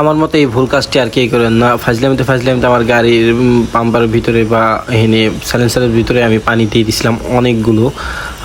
আমার মতে এই ভুল কাজটি আর কেই করেন না। ফাজলামিতে ফাজলামিতে আমার গাড়ির পাম্পারের ভিতরে বা এখানে সাইলেন্সারের ভিতরে আমি পানি দিয়ে দিয়েছিলাম অনেকগুলো।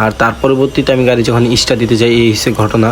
আর তার পরবর্তীতে আমি গাড়ি যখন স্টার্ট দিতে যাই, এই হচ্ছে ঘটনা।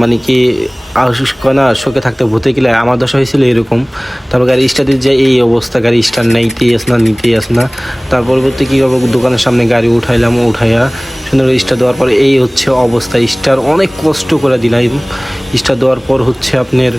মানে কি না, শোকে থাকতে ভূতে গেলে আমার দশা হয়েছিল এরকম। তারপর গাড়ি স্টার্ট দিতে যাই, এই অবস্থা, গাড়ি স্টার্ট নেইতেই আস না নিতেই আস না তার পরবর্তী কী করব, দোকানের সামনে গাড়ি উঠাইলাম, উঠাইয়া সুন্দর স্টার দেওয়ার পর এই হচ্ছে অবস্থা। স্টার অনেক কষ্ট করে দিলাম। স্টার দেওয়ার পর হচ্ছে আপনার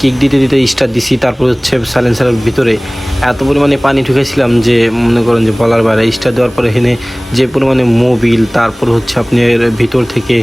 কিক দিতে দিতে স্টার দিছি। তারপর হচ্ছে সাইলেন্সারের ভিতরে এত পরিমাণে পানি ঢুকেছিলাম যে, মনে করেন যে বলার বাইরে স্টার দেওয়ার পরে এখানে যে পরিমাণে মোবিল তারপর হচ্ছে আপনার ভিতর থেকে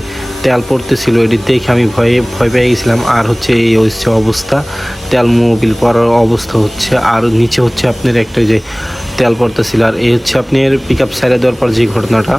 তেল পড়তেছিল, এটি দেখে আমি ভয়ে, ভয় পেয়ে গেছিলাম। আর হচ্ছে এই হচ্ছে অবস্থা, তেল মোবিল পড়ার অবস্থা হচ্ছে। আর নিচে হচ্ছে আপনার একটা যে তেল পড়তেছিল। আর এই হচ্ছে আপনার পিক আপ সাইডে দেওয়ার পর যে ঘটনাটা।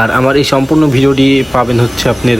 আর আমার এই সম্পূর্ণ ভিডিওটি পাবেন হচ্ছে আপনার,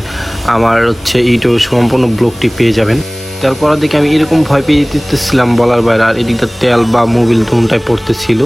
আমার হচ্ছে ইউটিউব সম্পূর্ণ ব্লগটি পেয়ে যাবেন। তেল পড়ার দিকে আমি এরকম ভয় পেয়ে দিতেছিলাম বলার বাইরে। আর এদিকটা তেল বা মোবিল দুটাই পড়তেছিল।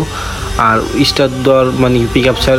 আর স্টার দেওয়ার মানে পিক আপ সার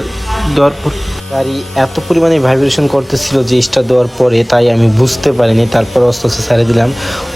দেওয়ার পর গাড়ি এত পরিমাণে ভাইব্রেশন করতেছিল যে স্টার দেওয়ার পরে তাই আমি বুঝতে পারিনি। তারপর আস্তে আস্তে ছেড়ে দিলাম।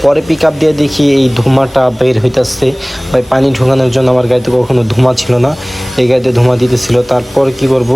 পরে পিক আপ দিয়ে দেখি এই ধোঁয়াটা বের হইতেছে। ভাই, পানি ঢোকানোর জন্য আমার গাড়িতে কখনো ধোঁয়া ছিল না। এই গাড়িতে ধোঁয়া দিতেছিল। তারপর কি করব?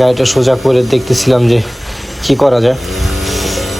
গাড়িটা সোজা করে দেখতেছিলাম যে কি করা যায়।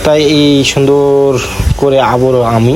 তাই এই সুন্দর করে আবারও আমি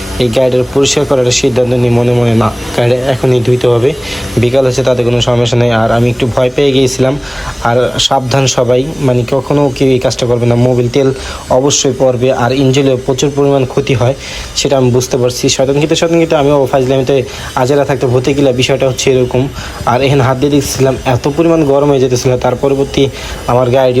এই গাড়িটার পরিষ্কার করার সিদ্ধান্ত নিই মনে মনে না গাড়ি এখনই ধুইতে হবে। বিকাল হচ্ছে, তাতে কোনো সমস্যা নেই। আর আমি একটু ভয় পেয়ে গিয়েছিলাম। আর সাবধান সবাই মানে কখনও কেউ এই কাজটা করবে না। মোবিল তেল অবশ্যই পড়বে, আর ইঞ্জিনে প্রচুর পরিমাণ ক্ষতি হয়, সেটা আমি বুঝতে পারছি। শতাঙ্কিত শতাঙ্কিত আমিও ফাজলামিতে আজেরা থাকতে হতে গেলে বিষয়টা হচ্ছে এরকম। আর এখানে হাত দিয়ে দেখছিলাম এত পরিমাণ গরম হয়ে যেতেছিল। তার পরবর্তী আমার গাড়ি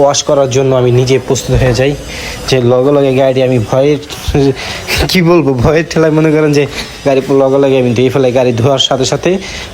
ওয়াশ করার জন্য আমি নিজে প্রস্তুত হয়ে যাই। যে লগে লগে গাড়ি আমি ভয়ের, কি বলব, ভয়ের ঠেলায় মনে করেন যে গাড়ি লগে লগে আমি ধুয়ে ফেলাই গাড়ি ধোয়ার সাথে সাথে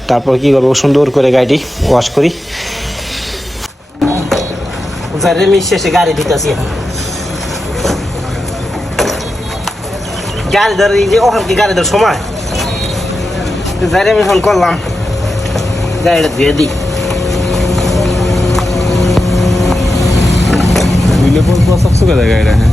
তারপর কি করব সুন্দর করে গাড়িটি ওয়াশ করি। আমি শেষে গাড়ি দিতেছি এখন। গাড়ি ধর এই যে ওখান কি গাড়ি ধর সময়? গাড়ি আমি ফোন করলাম। গাড়িটা ধুয়ে দিই। পুরো সব যায় গাড়িটা হ্যাঁ।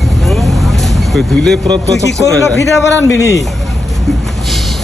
কই ধুইলে পুরো পুরো কি করল ফিরে আবার আনবি নি?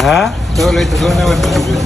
হ্যাঁ?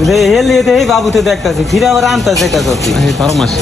রে হেলি এতে এই বাবুতে দেখতাছি ফিরে আবার আনতাছে এটা সত্যি এই বারো মাসে।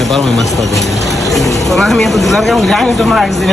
এই বারো মাস পাবে তোমরা আমি এত দিলাম কেমন জানি তোমরা একদিন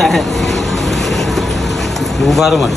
দু বারো মাস।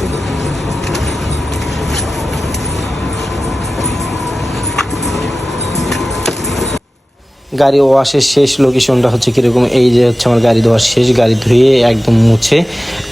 গাড়ি ওয়াশের শেষ লোকেশনটা হচ্ছে কীরকম? এই যে হচ্ছে আমার গাড়ি ধোয়ার শেষ, গাড়ি ধুয়ে একদম মুছে,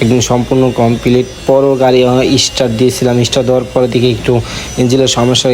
একদম সম্পূর্ণ কমপ্লিট পরও গাড়ি স্টার্ট দিয়েছিলাম। স্টার দেওয়ার পরে দিকে একটু ইঞ্জিনের সমস্যা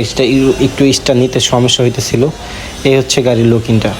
একটু স্টার নিতে সমস্যা হইতেছিল। এই হচ্ছে গাড়ির লোকিংটা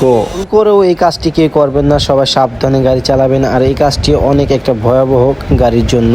গো করেও এই কাজটি কে করবেন না, সবাই সাবধানে গাড়ি চালাবেন। আর এই কাজটি অনেক একটা ভয়াবহ গাড়ির জন্য।